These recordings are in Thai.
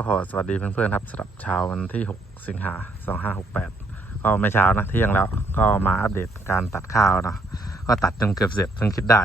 ก็ขอสวัสดีเพื่อนๆครับสำหรับเช้าวันที่ 6 สิงหา2568 ก็ไม่เช้านะเที่ยงแล้วก็มาอัปเดตการตัดข้าวเนาะก็ตัดจนเกือบเสร็จเพิ่งคิดได้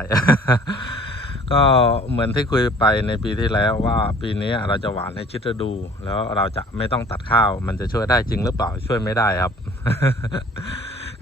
ก็เหมือนที่คุยไปในปีที่แล้วว่าปีนี้เราจะหวานให้ชิดฤดู แล้วเราจะไม่ต้องตัดข้าว มันจะช่วยได้จริงหรือเปล่าช่วยไม่ได้ครับ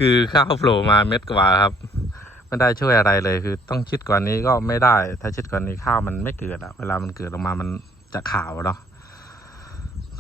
คือข้าวโผล่มาเม็ดกว่าครับไม่ได้ช่วยอะไรเลยคือ ต้องชิดกว่านี้ก็ไม่ได้ ถ้าชิดกว่านี้ข้าวมันไม่เกิดอะเวลามันเกิดออกมามันจะขาวเนาะ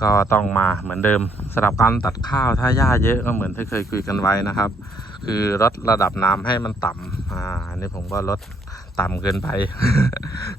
ก็ต้องมาเหมือนเดิมสำหรับการตัดข้าวถ้าหญ้าเยอะก็เหมือนที่เคยคุยกันไว้นะครับ คือลดระดับน้ำให้มันต่ำอ่าอันนี้ผมก็ลดต่ำเกินไป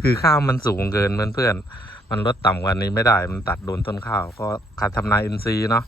คือข้าวมันสูงเกินเพื่อนๆมันลดต่ำกว่านี้ไม่ได้มันตัดโดนต้นข้าว ก็การทำนาอินทรีย์เนาะ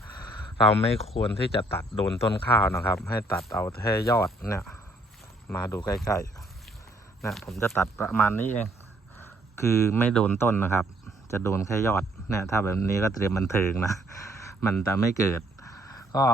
เราไม่ควรที่จะตัดโดนต้นข้าวนะครับ ให้ตัดเอาแค่ยอดเนี่ย มาดูใกล้ๆนะผมจะตัดประมาณนี้เอง คือไม่โดนต้นนะครับ จะโดนแค่ยอด เนี่ยถ้าแบบนี้ก็เตรียมบันเทิงนะ มันจะไม่เกิด ก็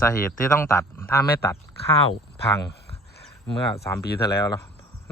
สาเหตุที่ต้องตัดถ้าไม่ตัดข้าวพัง เมื่อสามปีที่แล้วเนาะ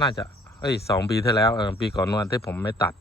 น่าจะเอ้ยสองปีที่แล้วเออปีก่อนนวนที่ผมไม่ตัด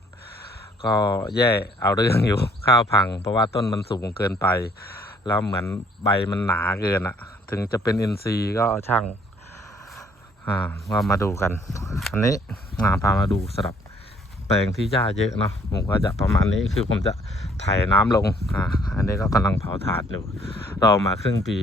ก็แย่เอาเรื่องอยู่ข้าวพัง เพราะว่าต้นมันสูงเกินไป แล้วเหมือนใบมันหนาเกินอะถึงจะเป็นอินทรีย์ก็ช่างอ่าก็มาดูกัน อันนี้มาพามาดูสลับ ปลงที่หญ้าเยอะเนาะผมก็จะประมาณนี้คือผมจะถ่ายน้ำลงอ่าอันนี้ก็กำลังเผาถ่านอยู่รอมาครึ่งปี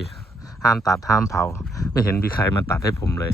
ห้ามตัดห้ามเผา ไม่เห็นมีใครมาตัดให้ผมเลย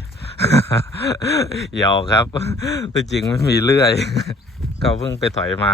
หยอกครับที่จริงไม่มีเลื่อยก็เพิ่งไปถอยมา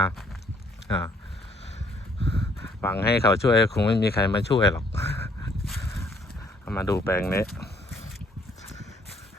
อ่าหวังให้เขาช่วยคงไม่มีใครมาช่วยหรอก มาดูแปลงนี้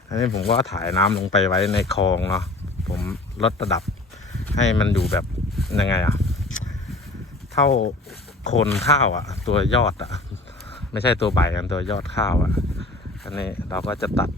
อันนี้ผมก็ถ่ายน้ำลงไปไว้ในคลองเนาะ ผมลดระดับ ให้มันอยู่แบบยังไงอะเท่าโคนข้าวอะตัวยอดอะไม่ใช่ตัวใบกันตัวยอดข้าวอะอันนี้เราก็จะตัด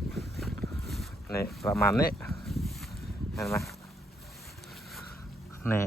นี่ประมาณนี้เห็นไหมนี่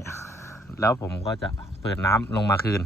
แล้วผมก็จะเปิดน้ำลงมาคืน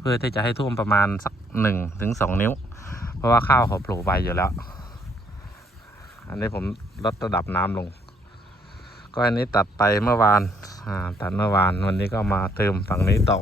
เพื่อที่จะให้ท่วมประมาณสักหนึ่งถึงสองนิ้ว เพราะว่าข้าวเขาโผล่ใบอยู่แล้ว อันนี้ผมลดระดับน้ำลง ก็อันนี้ตัดไปเมื่อวาน ตัดเมื่อวานวันนี้ก็มาเติมฝั่งนี้ต่อ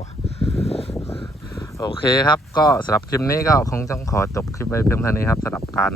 โอเคครับก็สำหรับคลิปนี้ก็คงต้องขอจบคลิปไว้เพียงเท่านี้ครับสำหรับการ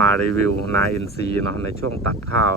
มารีวิวนาอินซีเนาะในช่วงตัดข้าว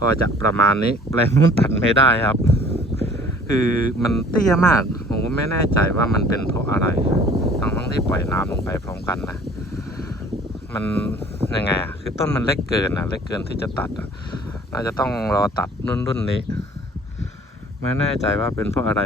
ก็จะประมาณนี้แปลงนู้นตัดไม่ได้ครับ คือมันเตี้ยมาก ผมก็ไม่แน่ใจว่ามันเป็นเพราะอะไร ทั้งทั้งที่ปล่อยน้ำลงไปพร้อมกันนะมันยังไงอะคือต้นมันเล็กเกินอะ เล็กเกินที่จะตัดอะ น่าจะต้องรอตัดรุ่นรุ่นนี้ ไม่แน่ใจว่าเป็นเพราะอะไร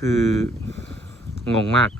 คืองงมาก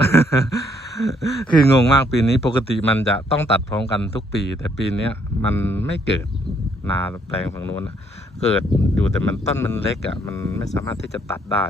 คืองงมากปีนี้ปกติมันจะต้องตัดพร้อมกันทุกปี แต่ปีเนี้ยมันไม่เกิดนาแปลงฝั่งนู้นเกิดอยู่แต่มันต้นมันเล็กอะ มันไม่สามารถที่จะตัดได้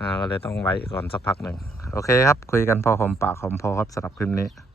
อ่าก็เลยต้องไว้ก่อนสักพักหนึ่ง โอเคครับ คุยกันพอหอมปากหอมคอครับสำหรับคลิปนี้